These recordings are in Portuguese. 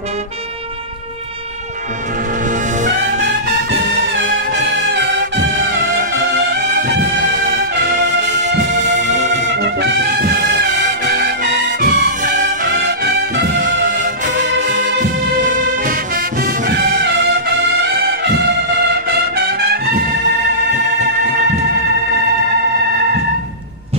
Música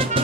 Música